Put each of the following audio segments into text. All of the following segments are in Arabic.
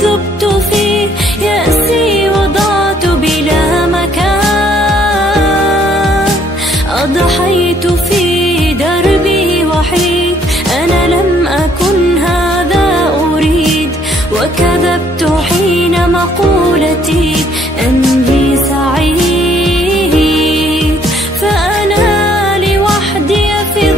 قد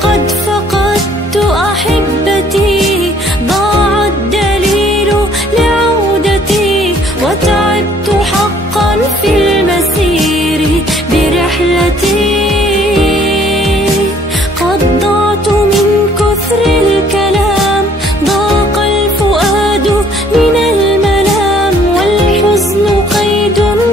فلقد فقدت أحبتي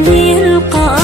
لم يلق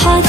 好。